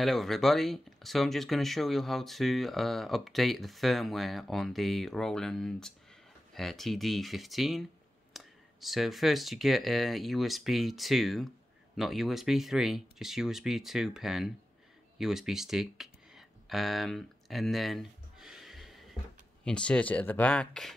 Hello everybody, so I'm just going to show you how to uh, update the firmware on the Roland uh, TD15. So first you get a USB 2, not USB 3, just USB 2 pen, USB stick, um, and then insert it at the back.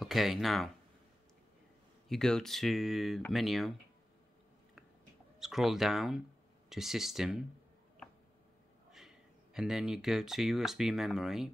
Okay, now you go to menu scroll down to system and then you go to USB memory.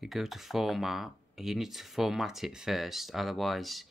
You go to format. You need to format it first otherwise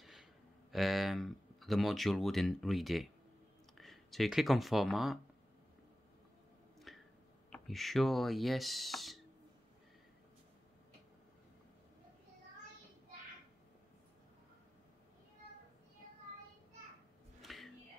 um, the module wouldn't read it. So you click on format. You sure? Yes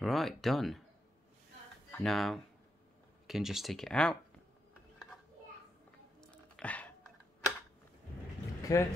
Right, done. Now, you can just take it out. Okay.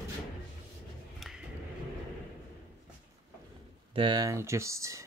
Then just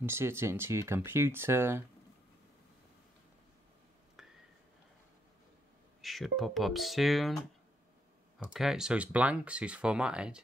insert it into your computer. It should pop up soon. Okay, so it's blank, so it's formatted.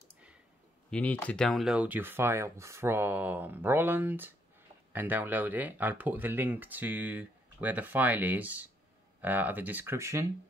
You need to download your file from Roland and download it. I'll put the link to where the file is uh, at the description.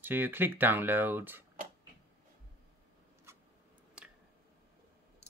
So you click download.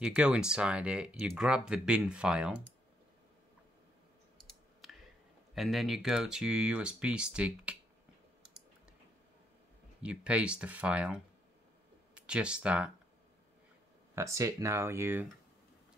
You go inside it, you grab the bin file and then you go to your USB stick you paste the file just that that's it now you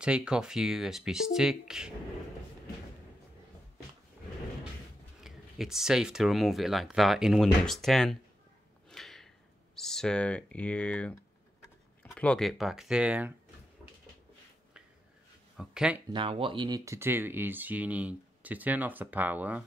take off your USB stick it's safe to remove it like that in Windows 10 so you plug it back there. Okay now what you need to do is you need to turn off the power.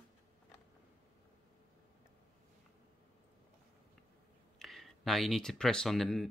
Now you need to press on the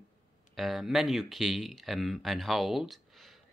uh, menu key um, and hold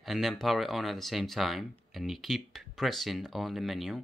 and then power it on at the same time and you keep pressing on the menu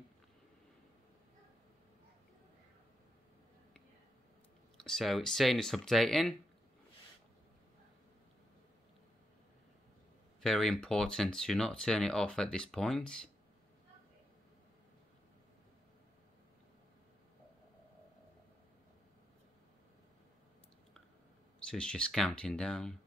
So it's saying it's updating. Very important to not turn it off at this point. So it's just counting down.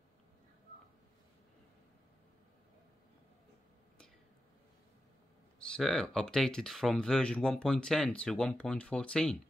So, updated from version 1.10 to 1.14.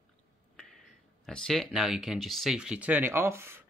That's it. Now you can just safely turn it off.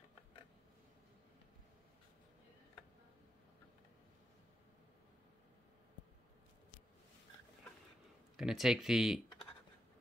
Gonna take the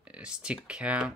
uh, stick out.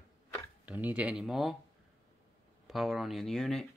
Don't need it anymore. Power on your unit.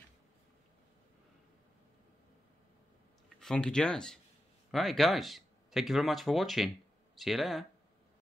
Funky jazz. Right guys, thank you very much for watching. See you later.